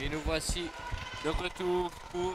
Et nous voici de retour pour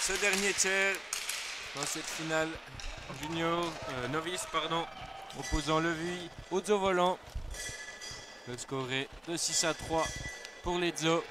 ce dernier tiers dans cette finale junior, euh, novice, pardon, opposant Levi aux Zo volants. Le score est de 6 à 3 pour les Zo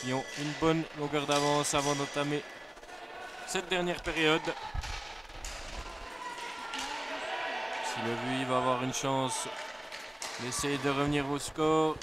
qui ont une bonne longueur d'avance avant d'entamer cette dernière période. Si Levi va avoir une chance d'essayer de revenir au score,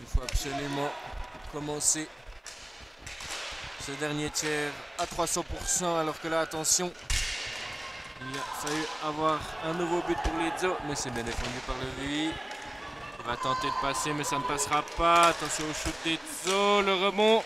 il faut absolument commencer ce dernier tiers à 300% alors que là attention il a fallu avoir un nouveau but pour les mais c'est bien défendu par le VI il va tenter de passer mais ça ne passera pas. Attention au shoot des Zo le rebond.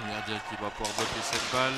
Le gardien qui va pouvoir bloquer cette balle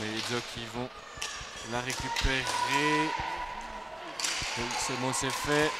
mais les Zo qui vont la récupérer. C'est bon c'est fait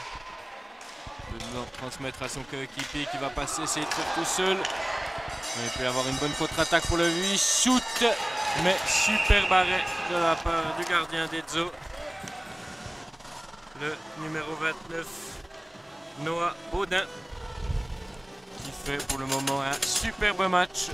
transmettre à son coéquipier qui va passer, essayer de tout seul. il peut y avoir une bonne contre-attaque pour le 8. Shoot, mais super barré de la part du gardien d'Edzo. Le numéro 29, Noah Baudin, qui fait pour le moment un superbe match.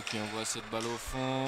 Qui envoie cette balle au fond.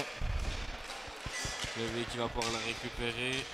V qui va pouvoir la récupérer.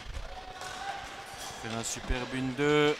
Faire un superbe une 2.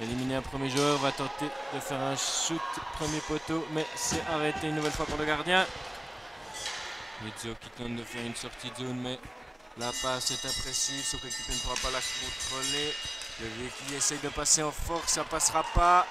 Éliminer un premier joueur. Va tenter de faire un shoot premier poteau. Mais c'est arrêté une nouvelle fois pour le gardien. Lizzo qui tente de faire une sortie de zone. Mais la passe est imprécise. Son coéquipier ne pourra pas la contrôler. Le qui essaye de passer en force. Ça passera pas.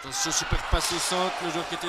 Attention, super passe au centre. Le joueur qui était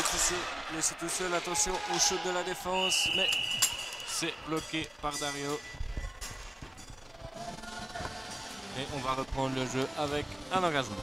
laissé tout seul. Attention au shoot de la défense. Mais c'est bloqué par Dario. Et on va reprendre le jeu avec un engagement.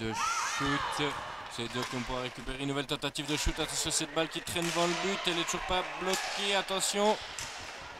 De shoot. C'est Dio qui pourra récupérer une nouvelle tentative de shoot. Attention, cette balle qui traîne devant le but. Elle est toujours pas bloquée. Attention.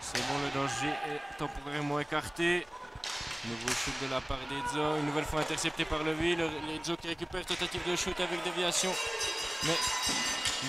C'est bon, le danger est temporairement écarté. Nouveau shoot de la part d'Edzo. Une nouvelle fois intercepté par le ville. Edzo qui récupère tentative de shoot avec déviation. Mais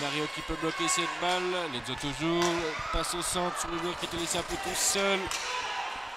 Mario qui peut bloquer cette balle. L'Edzo toujours. Passe au centre sur le joueur qui était laissé un peu tout seul.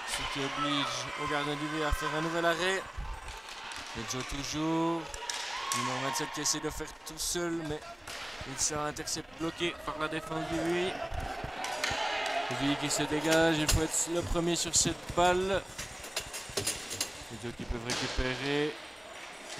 Ce qui oblige au gardien du V à faire un nouvel arrêt. Joe toujours. Numéro 27 qui essaie de faire tout seul, mais il sera intercepté bloqué par la défense du V. V qui se dégage, il faut être le premier sur cette balle. Les qui peuvent récupérer.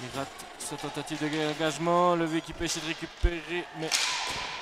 Il rate sa tentative de dégagement. Le V qui peut essayer de récupérer, mais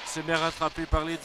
c'est bien rattrapé par les.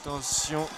Attention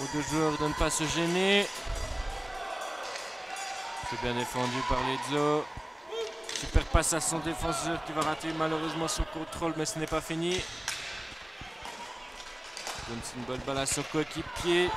aux deux joueurs de ne pas se gêner. C'est bien défendu par Lezzo. Super passe à son défenseur qui va rater malheureusement son contrôle, mais ce n'est pas fini. Donne une bonne balle à son coéquipier.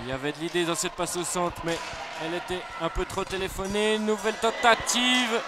Il y avait de l'idée dans cette passe au centre, mais elle était un peu trop téléphonée. Nouvelle tentative.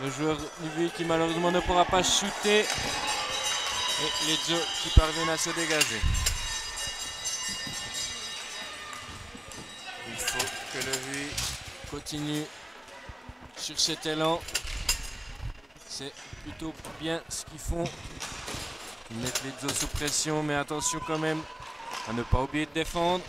Le joueur du qui malheureusement ne pourra pas shooter. Et Lezzo qui parviennent à se dégager. Continue sur cet élan. C'est plutôt bien ce qu'ils font. Ils mettent les dos sous pression, mais attention quand même à ne pas oublier de défendre.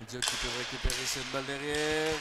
Les qui peuvent récupérer cette balle derrière.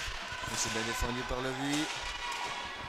c'est bien défendu par le V.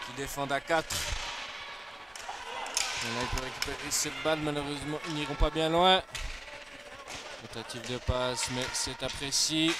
Qui défendent à 4. Et là, ils peuvent récupérer cette balle. Malheureusement, ils n'iront pas bien loin. Tentative de passe, mais c'est apprécié.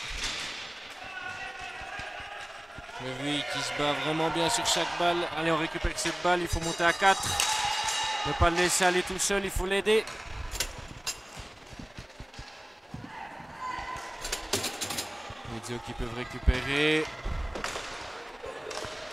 Le qui se bat vraiment bien sur chaque balle. Allez, on récupère cette balle. Il faut monter à 4. Ne pas le laisser aller tout seul. Il faut l'aider. Les qui peuvent récupérer.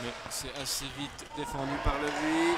Mais c'est assez vite défendu par lui.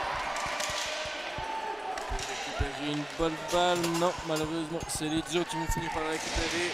récupérer une bonne balle. Non, malheureusement, c'est Lizzo qui va finir par la récupérer.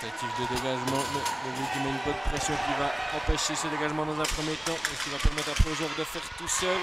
Tentative de dégagement, le qui met une bonne pression qui va empêcher ce dégagement dans un premier temps et qui va permettre après au de faire tout seul.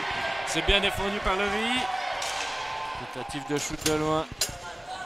C'est bien défendu par le lui. Tentative de shoot de loin,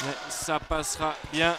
mais ça passera bien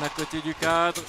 à côté du cadre.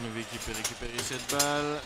Nouvelle équipe peut récupérer cette balle.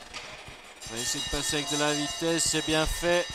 On va essayer de passer avec de la vitesse, c'est bien fait.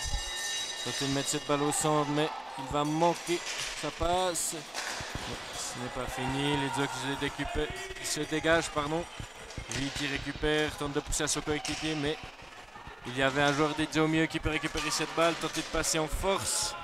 Tenter de mettre cette balle au centre, mais il va manquer. Ça passe. ce n'est pas fini. Les deux qui se, dégagent. Pardon. Lui qui récupère, tente de pousser à son coéquipier, mais il y avait un joueur dédié au milieu qui peut récupérer cette balle, tenter de passer en force.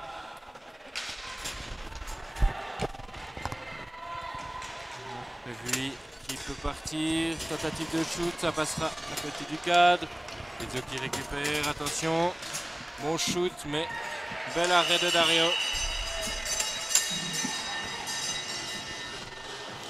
Lui qui peut partir, tentative de shoot, ça passera à côté du cadre. Deux qui récupèrent, attention. Bon shoot, mais bel arrêt de Dario.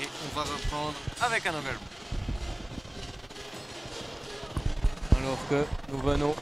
Et on va reprendre avec un nouvel alors que nous venons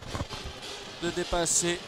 de dépasser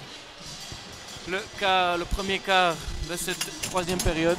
le, le premier quart de cette troisième période.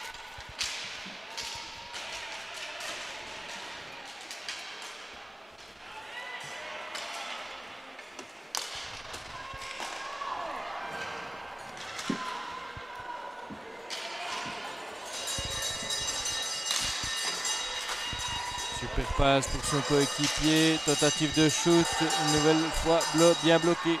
Passe pour son coéquipier. Tentative de shoot, une nouvelle fois bien bloqué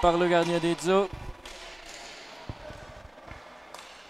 par le gardien d'Ezzo.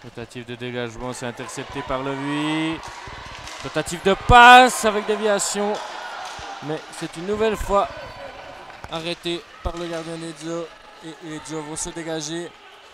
Tentative de dégagement, c'est intercepté par lui. Tentative de passe avec déviation. Mais c'est une nouvelle fois arrêté par le gardien d'Ezzo. Et Ezzo vont se dégager.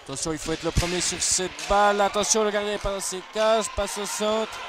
Attention, il faut être le premier sur cette balle. Attention, le gardien est pas dans ses cages. Passe au centre.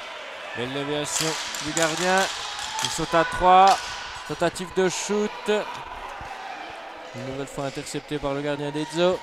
Belle déviation du gardien. Il saute à 3. Tentative de shoot. Une nouvelle fois intercepté par le gardien d'Ezzo.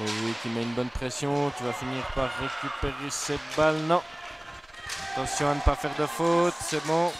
Oui, qui met une bonne pression, qui va finir par récupérer cette balle. Non. Attention à ne pas faire de faute, c'est bon.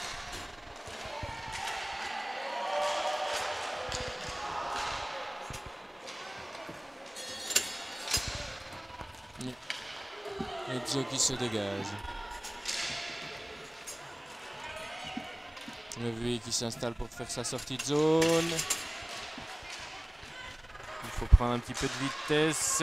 Ezzo qui se dégage. V qui s'installe pour faire sa sortie de zone. Il faut prendre un petit peu de vitesse.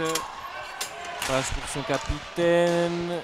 Passe pour son capitaine.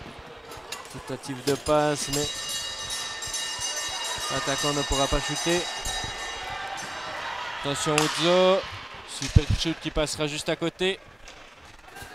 Tentative de passe, mais l'attaquant ne pourra pas shooter. Attention Uzzo. Super shoot qui passera juste à côté.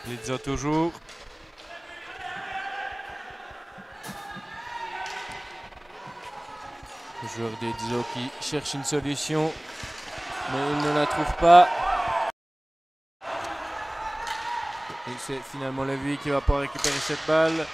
Lizzo toujours. Joueur d'Ezzo qui cherche une solution, mais il ne la trouve pas. Et c'est finalement Levi qui va pouvoir récupérer cette balle.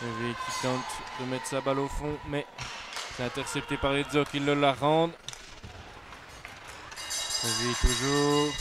Levi qui tente de mettre sa balle au fond, mais c'est intercepté par Ezzo qui le la rend. Levi toujours.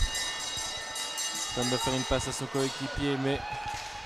Tente de faire une passe à son coéquipier, mais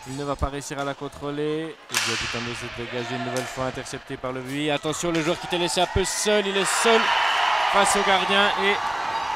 il ne va pas réussir à la contrôler. Il doit tout de se dégager une nouvelle fois intercepté par le Vui. Attention, le joueur qui était laissé un peu seul. Il est seul face au gardien. Et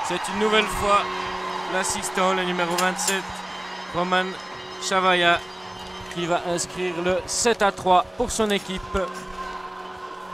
c'est une nouvelle fois l'assistant, le numéro 27, Roman Chavaya, qui va inscrire le 7 à 3 pour son équipe.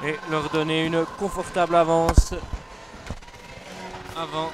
Et leur donner une confortable avance avant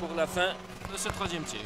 pour la fin de ce troisième tir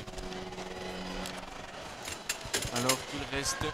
alors qu'il reste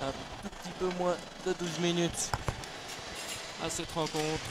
un tout petit peu moins de 12 minutes à cette rencontre.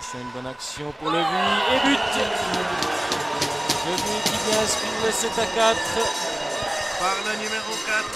C'est une bonne action pour le but et but. Le but qui vient inscrire le 7 à 4 par le numéro 4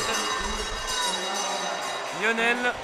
Lionel.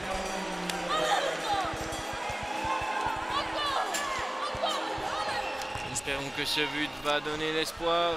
Espérons que ce but va donner l'espoir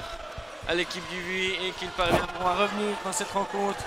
à l'équipe du Vuy et qu'ils parviendront à revenir dans cette rencontre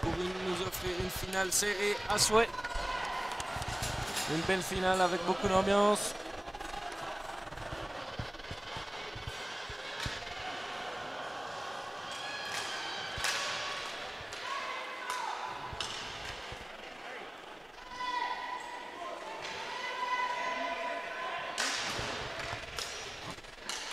pour nous offrir une finale serrée à souhait. Une belle finale avec beaucoup d'ambiance.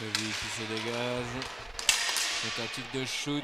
Le Vuy qui se dégage. Tentative de shoot,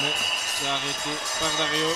mais c'est arrêté par Dario.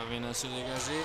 Parviennent à se dégager.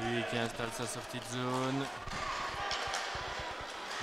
Lui qui installe sa sortie de zone.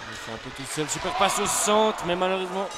Il fait un peu tout seul. Super passe au centre, mais malheureusement,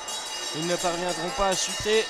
ils ne parviendront pas à chuter.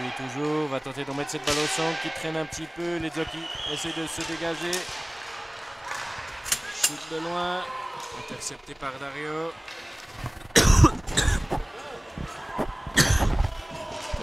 Lui toujours va tenter de mettre cette balle au centre qui traîne un petit peu. Les qui essaient de se dégager. Shoot de loin. Intercepté par Dario.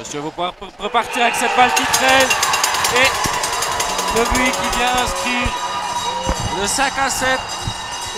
Monsieur va pouvoir repartir avec cette balle qui traîne. Et le but qui vient inscrire le 5 à 7.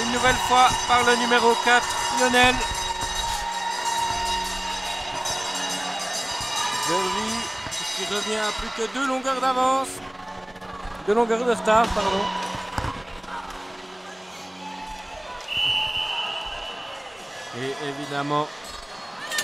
Une nouvelle fois par le numéro 4, Lionel. Derby qui revient à plus que deux longueurs d'avance. Deux longueurs de retard, pardon. Et évidemment,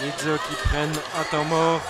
les qui prennent un temps mort.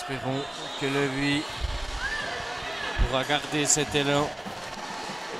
Espérons que le pourra garder cet élan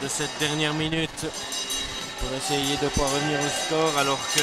de cette dernière minute pour essayer de pouvoir revenir au score alors que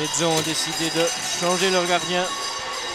les ont décidé de changer leur gardien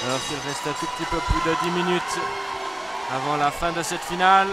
alors qu'il reste un tout petit peu plus de 10 minutes avant la fin de cette finale.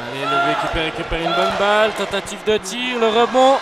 Allez, le qui peut récupérer une bonne balle. Tentative de tir, le rebond.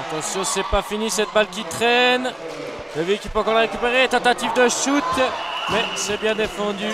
Attention, c'est pas fini cette balle qui traîne. Le qui peut encore la récupérer. Tentative de shoot, mais c'est bien défendu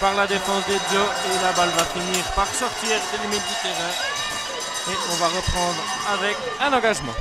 par la défense des Joe. Et la balle va finir par sortir des limites du terrain. Et on va reprendre avec un engagement.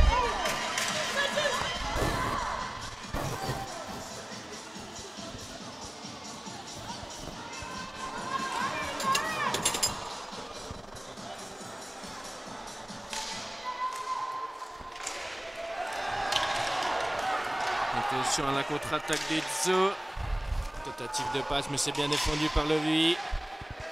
De passe, mais c'est bien défendu par le Vuy. Il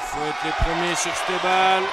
faut être les premiers sur cette balle.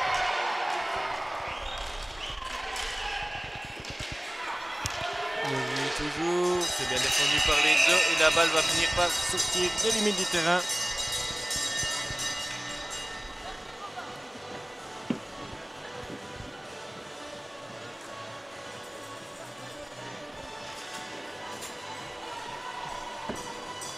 Le Vuy toujours. C'est bien défendu par Lezo et la balle va finir par sortir des limites du terrain.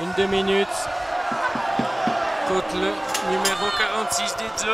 Une deux minutes contre le numéro 46 d'Izzo.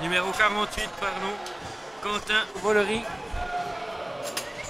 Numéro 48, pardon, Quentin Volery.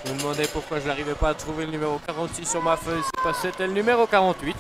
Je me demandais pourquoi je n'arrivais pas à trouver le numéro 46 sur ma feuille, c'est parce que c'était le numéro 48.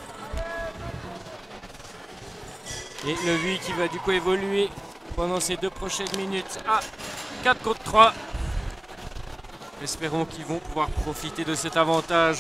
Et le 8 qui va du coup évoluer pendant ces deux prochaines minutes à 4 contre 3. Espérons qu'ils vont pouvoir profiter de cet avantage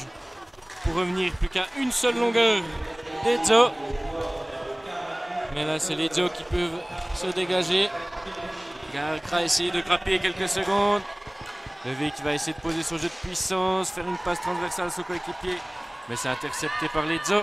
pour revenir plus qu'à une seule longueur d'Edzo. Mais là, c'est les Edzo qui peuvent se dégager. Garcra a essayé de grapper quelques secondes. Le V qui va essayer de poser son jeu de puissance, faire une passe transversale à son coéquipier. Mais c'est intercepté par Ledzo.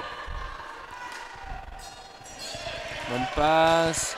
Bonne passe.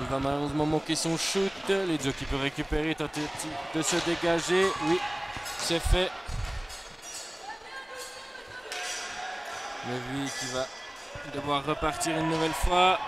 Il va malheureusement manquer son shoot. Ledzo qui peut récupérer, tenter de se dégager. Oui, c'est fait. Le V qui va devoir repartir une nouvelle fois.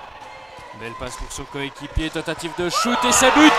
Belle passe pour son coéquipier, tentative de shoot et c'est but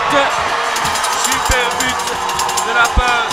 Super but de la part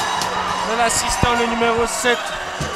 de l'assistant, le numéro 7,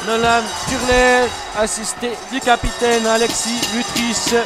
Nolan Turler, assisté du capitaine Alexis Lutris.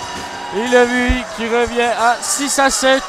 Et le vu qui revient à 6 à 7.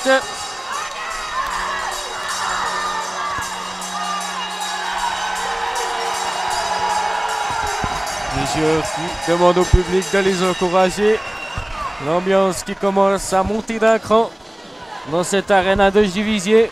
Les joueurs qui demandent au public de les encourager. L'ambiance qui commence à monter d'un cran dans cette arène à deux divisiers.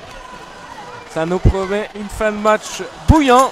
Ça nous promet une fin de match bouillant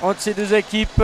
entre ces deux équipes.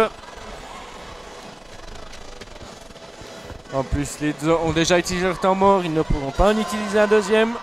En plus, les deux ont déjà utilisé leur temps mort. Ils ne pourront pas en utiliser un deuxième.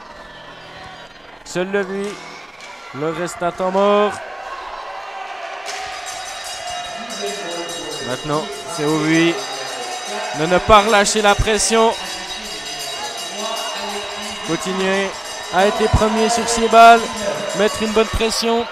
Seul le lui. Le reste un temps mort. Maintenant, c'est au lui de ne pas relâcher la pression. Continuer à être premier sur ces balles. Mettre une bonne pression.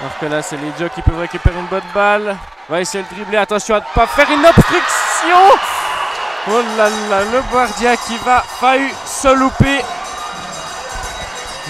Alors que là, c'est les Joe qui peuvent récupérer une bonne balle. Va essayer de dribbler. Attention à ne pas faire une obstruction. Oh là là, le gardien qui va failli se louper.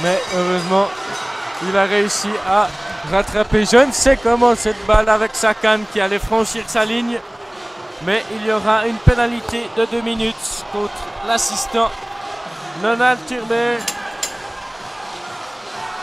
Mais heureusement, il a réussi à rattraper. Je ne sais comment cette balle avec sa canne qui allait franchir sa ligne. Mais il y aura une pénalité de deux minutes contre l'assistant Donald Turner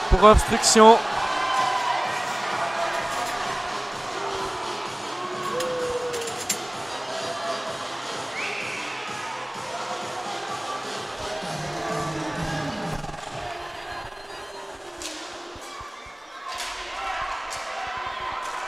pour obstruction.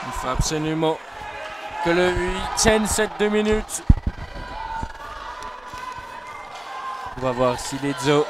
Il faut absolument que le 8 tienne cette deux minutes. On va voir si les Zo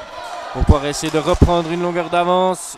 vont pouvoir essayer de reprendre une longueur d'avance.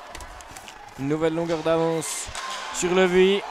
Une nouvelle longueur d'avance sur le V.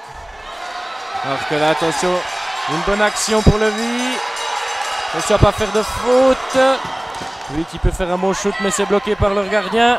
Alors que là, attention, une bonne action pour le V. Attention à pas faire de faute. Lui qui peut faire un bon shoot, mais c'est bloqué par leur gardien.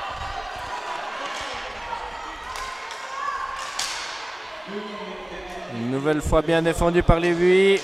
Nouvelle fois bien défendu par 8.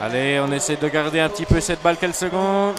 Allez, on essaie de garder un petit peu cette balle quelques secondes.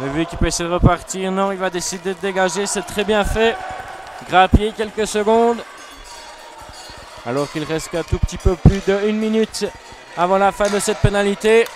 Le vu qui peut essayer de repartir. Non, il va décider de dégager. C'est très bien fait. Grappier quelques secondes. Alors qu'il reste qu'un tout petit peu plus d'une minute avant la fin de cette pénalité.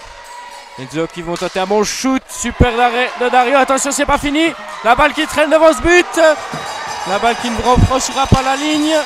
Les deux qui vont tenter un bon shoot. Super d'arrêt de Dario. Attention, c'est pas fini. La balle qui traîne devant ce but. La balle qui ne reprochera pas la ligne.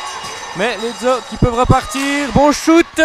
Mais deux qui peuvent repartir. Bon shoot.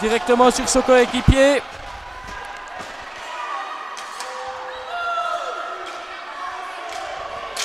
Directement sur son coéquipier.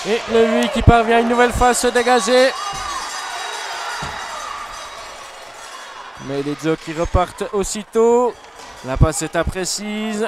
Et le 8 qui parvient une nouvelle fois à se dégager. Mais les deux qui repartent aussitôt. La passe est imprécise.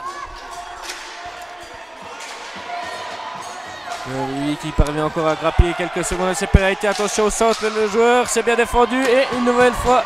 Oui, qui parvient encore à grappiller quelques secondes à ses pénalités. Attention au centre, le joueur, c'est bien défendu. Et une nouvelle fois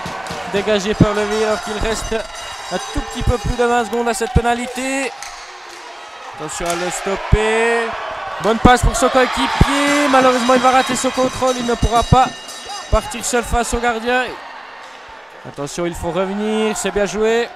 dégagé par le V alors qu'il reste un tout petit peu plus de 20 secondes à cette pénalité. Attention à le stopper. Bonne passe pour son coéquipier. Malheureusement, il va rater son contrôle. Il ne pourra pas partir seul face au gardien. Attention, il faut revenir. C'est bien joué.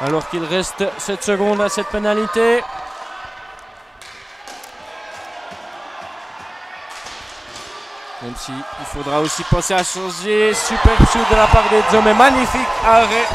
Alors qu'il reste 7 secondes à cette pénalité. Même il faudra aussi penser à changer. Super shoot de la part des hommes. Mais magnifique arrêt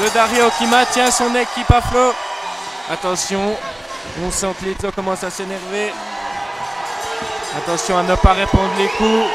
de Dario qui maintient son équipe à flot. Attention, on sent que les commence à s'énerver. Attention à ne pas répondre les coups.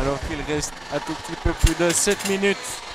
Alors qu'il reste un tout petit peu plus de 7 minutes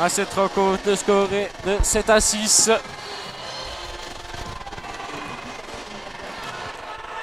à cette rencontre. Le score est de 7 à 6.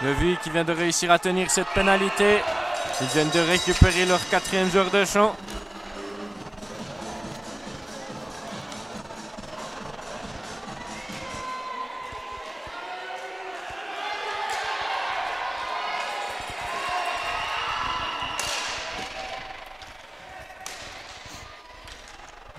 Le V qui vient de réussir à tenir cette pénalité. Ils viennent de récupérer leur quatrième joueur de champ.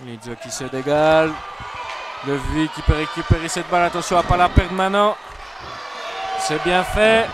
Lidio qui se dégage. Le V qui peut récupérer cette balle. Attention à ne pas la perdre maintenant. C'est bien fait.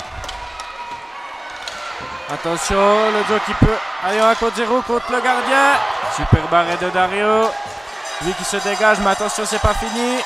Attention, le Joe qui peut aller en contre 0 contre le gardien. Super barré de Dario. Lui qui se dégage, mais attention, c'est pas fini.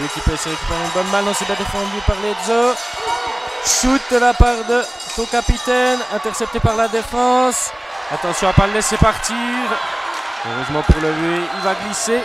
Lui qui peut se récupérer une bonne balle, non, c'est bien défendu par Lezzo. Shoot de la part de son capitaine, intercepté par la défense. Attention à ne pas le laisser partir. Heureusement pour le lui, il va glisser.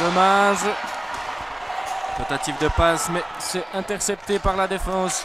Dommage. Tentative de passe, mais c'est intercepté par la défense.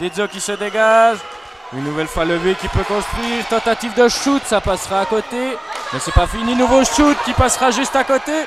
Dedzo qui se dégage. Une nouvelle fois levé qui peut construire. Tentative de shoot, ça passera à côté. Mais c'est pas fini. Nouveau shoot qui passera juste à côté.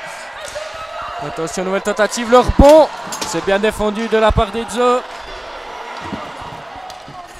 Attention, nouvelle tentative. Le rebond. C'est bien défendu de la part d'Edzo.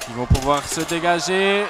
Ils vont pouvoir se dégager.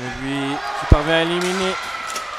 Et lui qui parvient à éliminer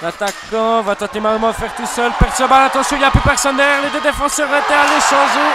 L'attaquant va tenter malheureusement de faire tout seul. Perd ce balle. Attention, il n'y a plus personne derrière. Les deux défenseurs étaient allés changer.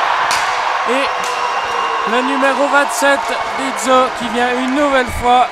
Et le numéro 27, Dizzo, qui vient une nouvelle fois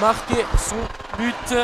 marquer son but.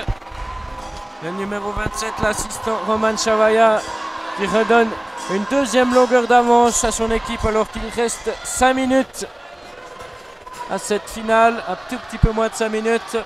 Le numéro 27, l'assistant Roman Chavaya, qui redonne une deuxième longueur d'avance à son équipe alors qu'il reste 5 minutes à cette finale. Un tout petit peu moins de 5 minutes.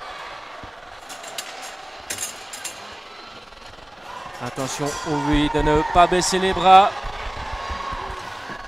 Attention, oui, de ne pas baisser les bras.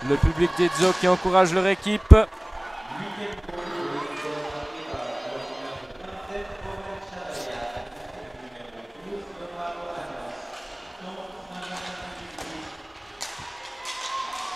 Le public d'Edzo qui encourage leur équipe.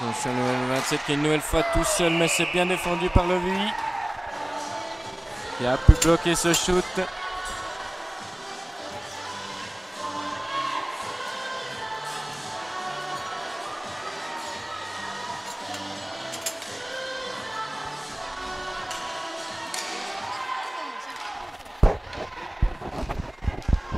Attention, le 27 qui est une nouvelle fois tout seul, mais c'est bien défendu par le VI. Qui a pu bloquer ce shoot.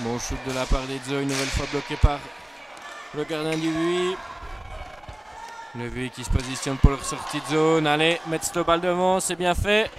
Bon shoot de la part d'Edzo, une nouvelle fois bloqué par le gardien du Vui. Le qui se positionne pour leur sortie de zone. Allez, mettre cette balle devant, c'est bien fait.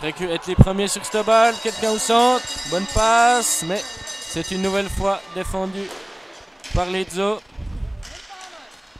Récu être les premiers sur cette balle. Quelqu'un au centre. Bonne passe, mais c'est une nouvelle fois défendu par Lezzo.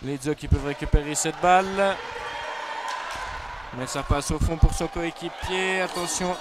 Lezzo qui peuvent récupérer cette balle. Mais ça passe au fond pour son coéquipier. Attention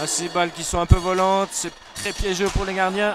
à ces balles qui sont un peu volantes. C'est très piégeux pour les gardiens.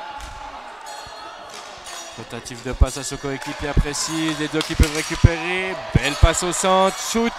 Tentative de passe à son coéquipier précise. Les deux qui peuvent récupérer. Belle passe au centre. Shoot.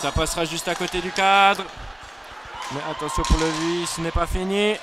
Ça passera juste à côté du cadre. Mais attention pour le vie, ce n'est pas fini.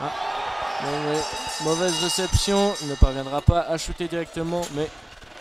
Ah, mauvaise réception. Il ne parviendra pas à shooter directement, mais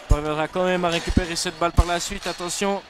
parviendra quand même à récupérer cette balle par la suite. Attention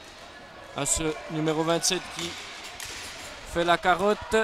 à ce numéro 27 qui fait la carotte.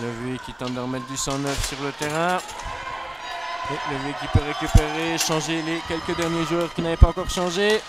Le V qui tente de remettre du 109 sur le terrain. V qui peut récupérer, changer les quelques derniers joueurs qui n'avaient pas encore changé.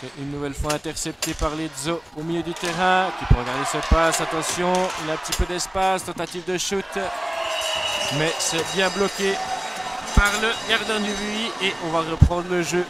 C'est une nouvelle fois intercepté par Lizzo au milieu du terrain qui peut regarder ce passe. Attention, il a un petit peu d'espace, tentative de shoot. Mais c'est bien bloqué par le gardien du VI et on va reprendre le jeu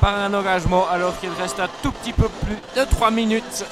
par un engagement alors qu'il reste un tout petit peu plus de 3 minutes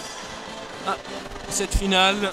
à cette finale.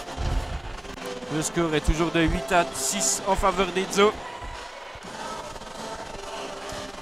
Le score est toujours de 8 à 6 en faveur d'Izzo.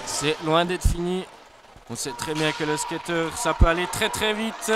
C'est loin d'être fini. On sait très bien que le skater, ça peut aller très très vite.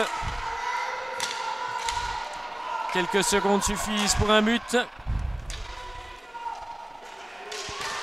Quelques secondes suffisent pour un but.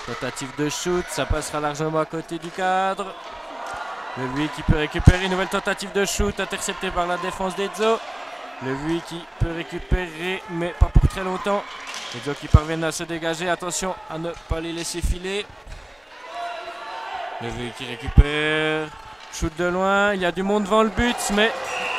Tentative de shoot, ça passera largement à côté du cadre. Le lui qui peut récupérer une nouvelle tentative de shoot interceptée par la défense d'Ezzo. Le lui qui peut récupérer, mais pas pour très longtemps. Ezzo qui parvient à se dégager. Attention à ne pas les laisser filer. Le lui qui récupère. Shoot de loin. Il y a du monde devant le but, mais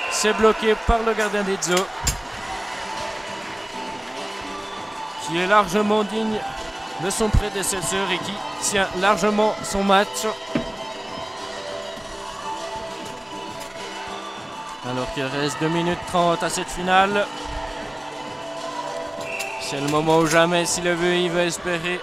c'est bloqué par le gardien d'Ezzo. Qui est largement digne de son prédécesseur et qui tient largement son match. Alors qu'il reste 2 minutes 30 à cette finale. C'est le moment ou jamais si le veut, il veut espérer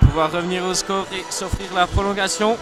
pouvoir revenir au score et s'offrir la prolongation.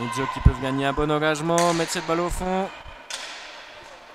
Enzo qui peuvent gagner un bon engagement, mettre cette balle au fond.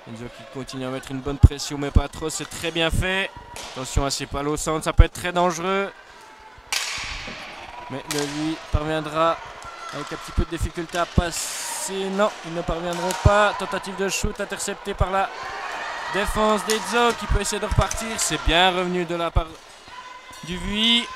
Enzo qui continue à mettre une bonne pression, mais pas trop, c'est très bien fait. Attention à ces balles au centre, ça peut être très dangereux. Mais lui parviendra avec un petit peu de difficulté à passer. Non, ils ne parviendront pas. Tentative de shoot interceptée par la défense d'Ezzo qui peut essayer de repartir. C'est bien revenu de la part du Vui.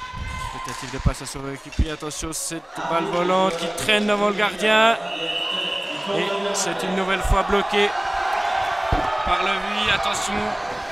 Tentative de passe sur l'équipe. Attention, cette balle volante qui traîne devant le gardien. Et c'est une nouvelle fois bloqué par le Vui. Attention,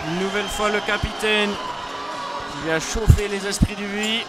une nouvelle fois le capitaine qui vient chauffer les esprits du Vui.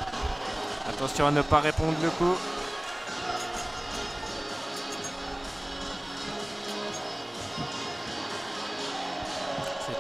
Attention à ne pas répondre le coup.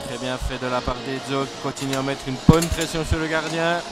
Très bien fait de la part des qui continue à mettre une bonne pression sur le gardien.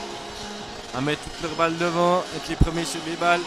À mettre toutes leurs balles devant, être les premiers sur les balles.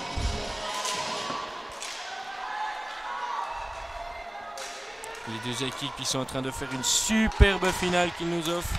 Les deux équipes qui sont en train de faire une superbe finale qu'ils nous offrent.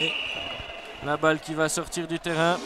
Et la balle qui va sortir du terrain.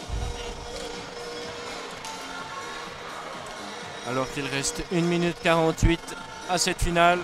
Alors qu'il reste 1 minute 48 à cette finale.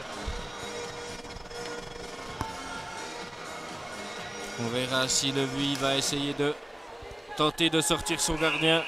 Verra si le Vui va essayer de tenter de sortir son gardien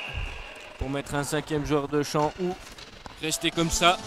pour mettre un cinquième joueur de champ ou rester comme ça.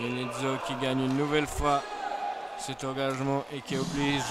Lenzo qui gagne une nouvelle fois cet engagement et qui oblige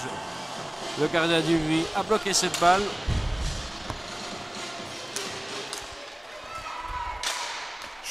le gardien du Vui à bloquer cette balle.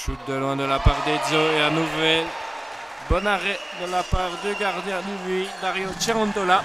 De loin de la part d'Ezzo et un nouvel bon arrêt de la part du gardien du Vui, Dario Cerantola,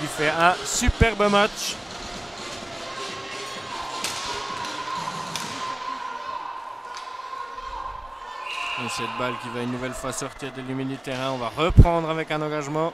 qui fait un superbe match. Et cette balle qui va une nouvelle fois sortir de l'humide du terrain, on va reprendre avec un engagement.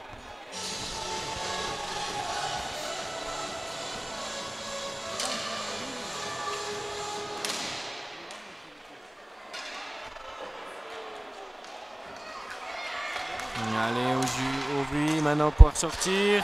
Allez, au jus, but, maintenant pouvoir sortir.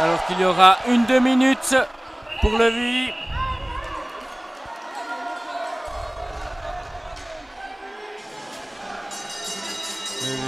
Alors qu'il y aura une deux minutes pour le vie.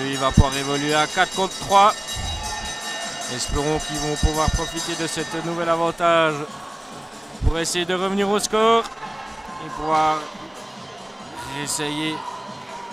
Il va pouvoir évoluer à 4 contre 3. Espérons qu'ils vont pouvoir profiter de cet nouvel avantage pour essayer de revenir au score et pouvoir essayer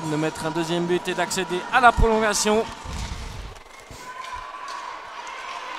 de mettre un deuxième but et d'accéder à la prolongation.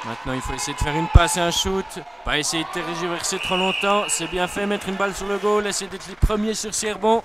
Maintenant, il faut essayer de faire une passe et un shoot. Pas essayer de tergiverser trop longtemps. C'est bien fait, mettre une balle sur le goal, essayer d'être les premiers sur rebonds.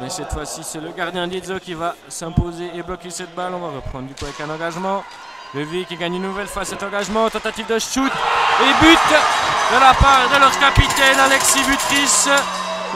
Mais cette fois-ci, c'est le gardien d'Izzo qui va s'imposer et bloquer cette balle. On va reprendre du coup avec un engagement. Levi qui gagne une nouvelle fois cet engagement. Tentative de shoot et but de la part de leur capitaine Alexis Butris,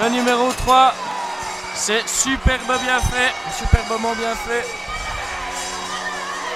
le numéro 3. C'est superbe bien fait, superbement bien fait.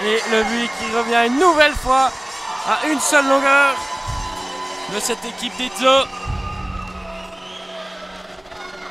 Et Levi qui revient une nouvelle fois à une seule longueur de cette équipe d'Izzo.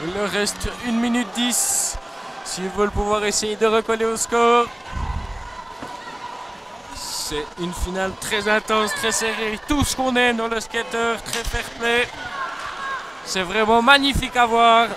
Il leur reste 1 minute 10 s'ils veulent pouvoir essayer de recoller au score. C'est une finale très intense, très serrée. Tout ce qu'on aime dans le skater, très fair play. C'est vraiment magnifique à voir.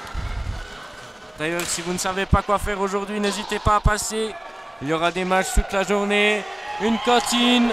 D'ailleurs, si vous ne savez pas quoi faire aujourd'hui, n'hésitez pas à passer. Il y aura des matchs toute la journée, une cantine.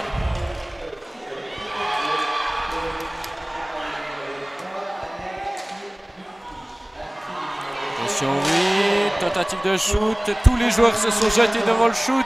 Attention, oui, tentative de shoot. Tous les joueurs se sont jetés devant le shoot.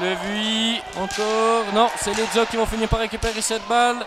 Le encore. Non, c'est les Zo qui vont finir par récupérer cette balle.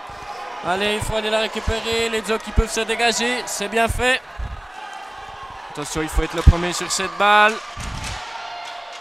Allez, il faut aller la récupérer. Les Zo qui peuvent se dégager. C'est bien fait. Attention, il faut être le premier sur cette balle.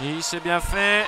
Et c'est bien fait.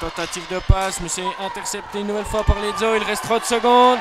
tentative de passe, mais c'est intercepté une nouvelle fois par les Zo. Il reste 30 secondes.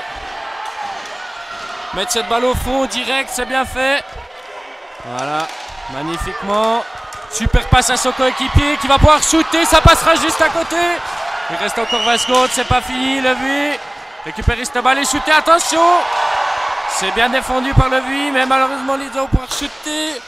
Mettre cette balle au fond direct, c'est bien fait. Voilà, magnifiquement. Super passe à son coéquipier qui va pouvoir shooter. Ça passera juste à côté. Il reste encore 20 secondes. C'est pas fini. Le V. Récupérer cette balle et shooter. Attention. C'est bien défendu par le V. Mais malheureusement, les vont pouvoir shooter.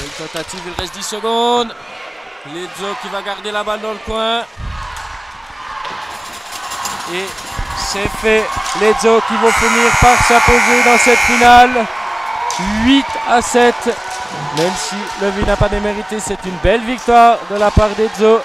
Une tentative. Il reste 10 secondes. Lezo qui va garder la balle dans le coin. Et c'est fait. Lezo qui vont finir par s'imposer dans cette finale. 8 à 7. Même si Levi n'a pas démérité, c'est une belle victoire de la part des Zo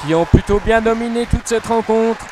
qui ont plutôt bien dominé toute cette rencontre.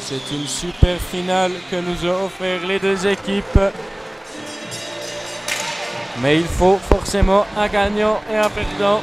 C'est une super finale que nous ont offert les deux équipes. Mais il faut forcément un gagnant et un perdant.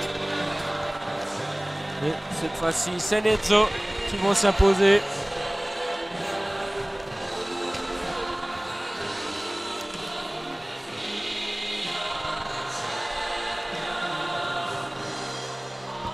Et cette fois-ci, c'est les Zo qui vont s'imposer.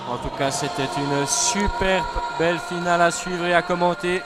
En tout cas, c'était une super belle finale à suivre et à commenter.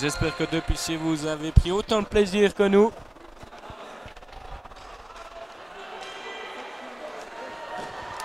J'espère que depuis ici, vous avez pris autant de plaisir que nous.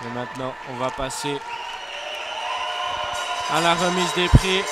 Et maintenant, on va passer à la remise des prix.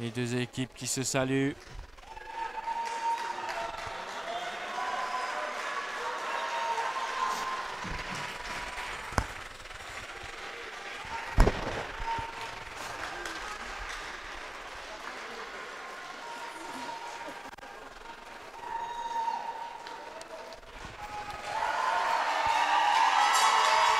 Les deux équipes qui se saluent.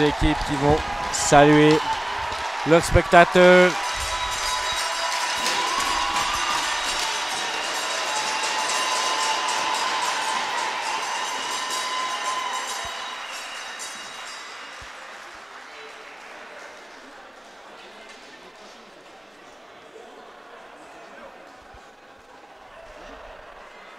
Équipes qui vont saluer leurs spectateurs.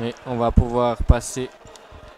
Mais on va pouvoir passer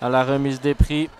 à la remise des prix.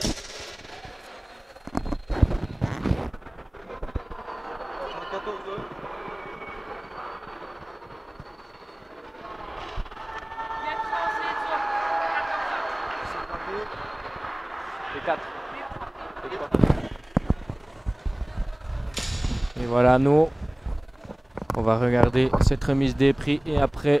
cette remise des prix et après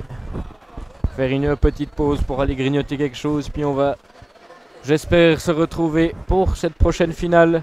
faire une petite pause pour aller grignoter quelque chose. Puis on va, j'espère, se retrouver pour cette prochaine finale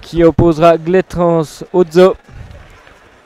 qui opposera Gletrans Ozo,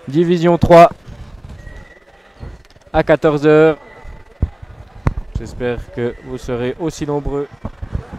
Division 3, à 14h. J'espère que vous serez aussi nombreux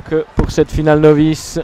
que pour cette finale novice.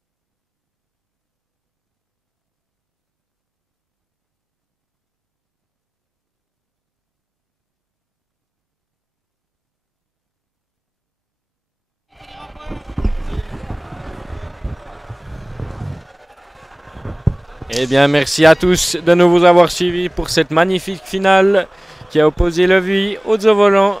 Eh bien, merci à tous de nous avoir suivis pour cette magnifique finale qui a opposé le Vuy aux Volant.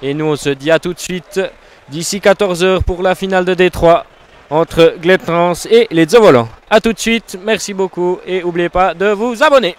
Et nous, on se dit à tout de suite d'ici 14h pour la finale de Détroit entre Gleb Trans et les Volants. A tout de suite, merci beaucoup et n'oubliez pas de vous abonner.